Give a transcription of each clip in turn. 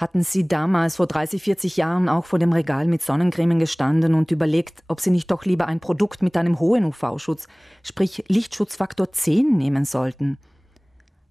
Hatten Sie damals vor 30, 40 Jahren auch vor dem Regal mit Sonnencremen gestanden und überlegt, ob Sie nicht doch lieber ein Produkt mit einem hohen UV-Schutz, sprich Lichtschutzfaktor 10 nehmen sollten?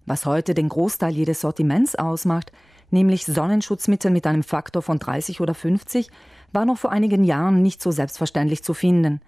Was heute den Großteil jedes Sortiments ausmacht, nämlich Sonnenschutzmittel mit einem Faktor von 30 oder 50, war noch vor einigen Jahren nicht so selbstverständlich zu finden.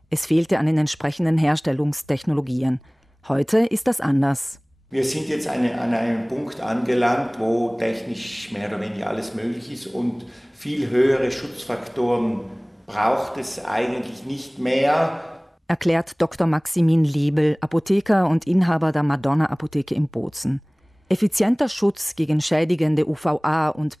Es fehlte an den entsprechenden Herstellungstechnologien. Heute ist das anders. Wir sind jetzt eine, an einem Punkt angelangt, wo technisch mehr oder weniger alles möglich ist und viel höhere Schutzfaktoren braucht es eigentlich nicht mehr. Erklärt Dr. Maximin Liebel, Apotheker und Inhaber der Madonna Apotheke in Bozen. Effizienter Schutz gegen schädigende UVA- und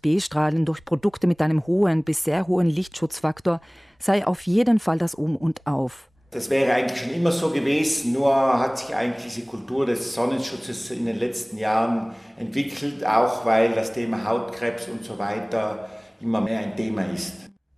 B-Strahlen durch Produkte mit einem hohen bis sehr hohen Lichtschutzfaktor sei auf jeden Fall das Um und Auf. Das wäre eigentlich schon immer so gewesen, nur hat sich eigentlich diese Kultur des Sonnenschutzes in den letzten Jahren entwickelt, auch weil das Thema Hautkrebs und so weiter immer mehr ein Thema ist.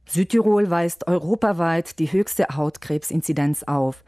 Südtirol weist europaweit die höchste Hautkrebsinzidenz auf.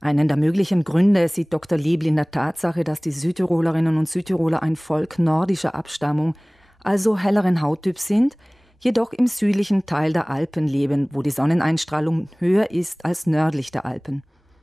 Einen der möglichen Gründe sieht Dr. Liebl in der Tatsache, dass die Südtirolerinnen und Südtiroler ein Volk nordischer Abstammung, also helleren Hauttyp sind, jedoch im südlichen Teil der Alpen leben, wo die Sonneneinstrahlung höher ist als nördlich der Alpen.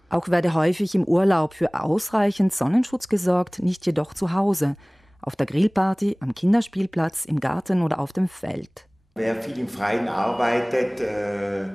Auch werde häufig im Urlaub für ausreichend Sonnenschutz gesorgt, nicht jedoch zu Hause, auf der Grillparty, am Kinderspielplatz, im Garten oder auf dem Feld. Wer viel im Freien arbeitet, äh,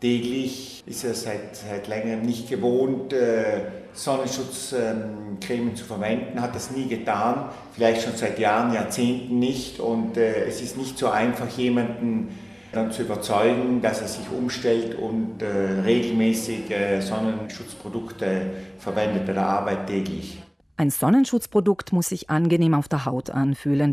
täglich ist er seit, seit längerem nicht gewohnt, äh, Sonnenschutzcreme zu verwenden, hat das nie getan, vielleicht schon seit Jahren, Jahrzehnten nicht. Und äh, es ist nicht so einfach, jemanden dann zu überzeugen, dass er sich umstellt und äh, regelmäßig äh, Sonnenschutzprodukte verwendet bei der Arbeit täglich. Ein Sonnenschutzprodukt muss sich angenehm auf der Haut anfühlen,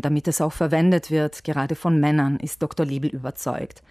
damit es auch verwendet wird, gerade von Männern, ist Dr. Liebel überzeugt.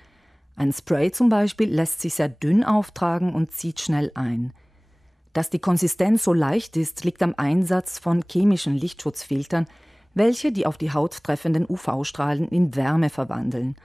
Ein Spray zum Beispiel lässt sich sehr dünn auftragen und zieht schnell ein. Dass die Konsistenz so leicht ist, liegt am Einsatz von chemischen Lichtschutzfiltern, welche die auf die Haut treffenden UV-Strahlen in Wärme verwandeln.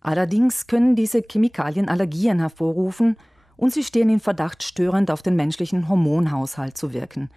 Allerdings können diese Chemikalien Allergien hervorrufen und sie stehen in Verdacht, störend auf den menschlichen Hormonhaushalt zu wirken.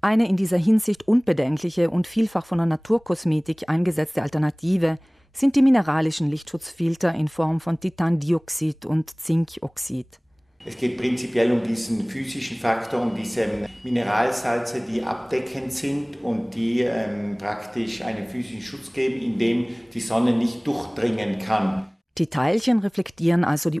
Eine in dieser Hinsicht unbedenkliche und vielfach von der Naturkosmetik eingesetzte Alternative sind die mineralischen Lichtschutzfilter in Form von Titandioxid und Zinkoxid. Es geht prinzipiell um diesen physischen Faktor, um diese Mineralsalze, die abdeckend sind und die ähm, praktisch einen physischen Schutz geben, indem die Sonne nicht durchdringen kann. Die Teilchen reflektieren also die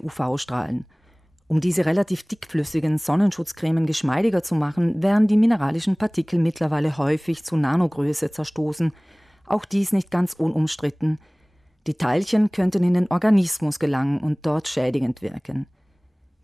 UV-Strahlen. Um diese relativ dickflüssigen Sonnenschutzcremen geschmeidiger zu machen, werden die mineralischen Partikel mittlerweile häufig zu Nanogröße zerstoßen. Auch dies nicht ganz unumstritten. Die Teilchen könnten in den Organismus gelangen und dort schädigend wirken.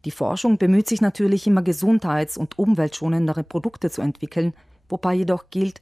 Die Forschung bemüht sich natürlich immer gesundheits- und umweltschonendere Produkte zu entwickeln, wobei jedoch gilt,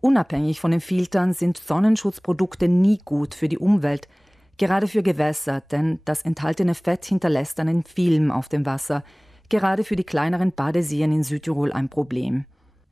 unabhängig von den Filtern sind Sonnenschutzprodukte nie gut für die Umwelt, gerade für Gewässer, denn das enthaltene Fett hinterlässt einen Film auf dem Wasser, gerade für die kleineren Badeseen in Südtirol ein Problem.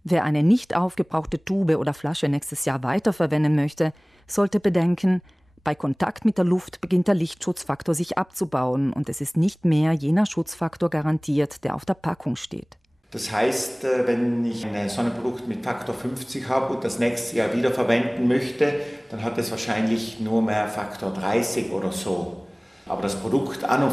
Wer eine nicht aufgebrauchte Tube oder Flasche nächstes Jahr weiterverwenden möchte, sollte bedenken, bei Kontakt mit der Luft beginnt der Lichtschutzfaktor sich abzubauen und es ist nicht mehr jener Schutzfaktor garantiert, der auf der Packung steht. Das heißt, äh, wenn ich ein Sonnenprodukt mit Faktor 50 habe und das nächste Jahr wieder verwenden möchte, dann hat es wahrscheinlich nur mehr Faktor 30 oder so. Aber das Produkt an und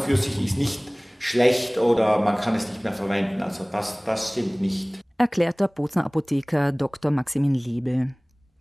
für sich ist nicht schlecht oder man kann es nicht mehr verwenden. Also das, das stimmt nicht. Erklärt der Bozner Apotheker Dr. Maximin Liebel.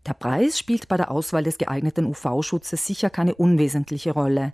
Der Preis spielt bei der Auswahl des geeigneten UV-Schutzes sicher keine unwesentliche Rolle.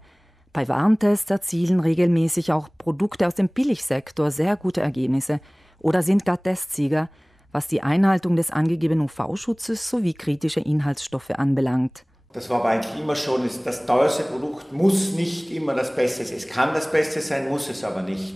Bei Warntests erzielen regelmäßig auch Produkte aus dem Billigsektor sehr gute Ergebnisse oder sind gar Testsieger, was die Einhaltung des angegebenen UV-Schutzes sowie kritische Inhaltsstoffe anbelangt. Das war aber eigentlich immer schon, das teuerste Produkt muss nicht immer das Beste sein. Es kann das Beste sein, muss es aber nicht.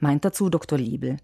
Meint dazu Dr. Liebel.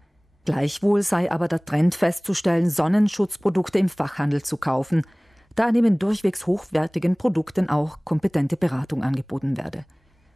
Gleichwohl sei aber der Trend festzustellen, Sonnenschutzprodukte im Fachhandel zu kaufen – da neben durchwegs hochwertigen Produkten auch kompetente Beratung angeboten werde.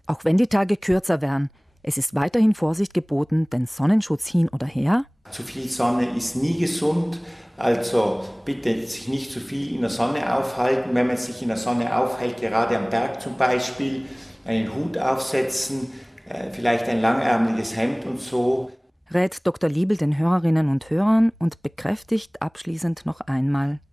Auch wenn die Tage kürzer wären, es ist weiterhin Vorsicht geboten, denn Sonnenschutz hin oder her. Zu viel Sonne ist nie gesund, also bitte sich nicht zu viel in der Sonne aufhalten. Wenn man sich in der Sonne aufhält, gerade am Berg zum Beispiel, einen Hut aufsetzen, äh, vielleicht ein langärmeliges Hemd und so rät Dr. Liebel den Hörerinnen und Hörern und bekräftigt abschließend noch einmal.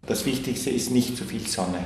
Das Wichtigste ist nicht zu viel Sonne.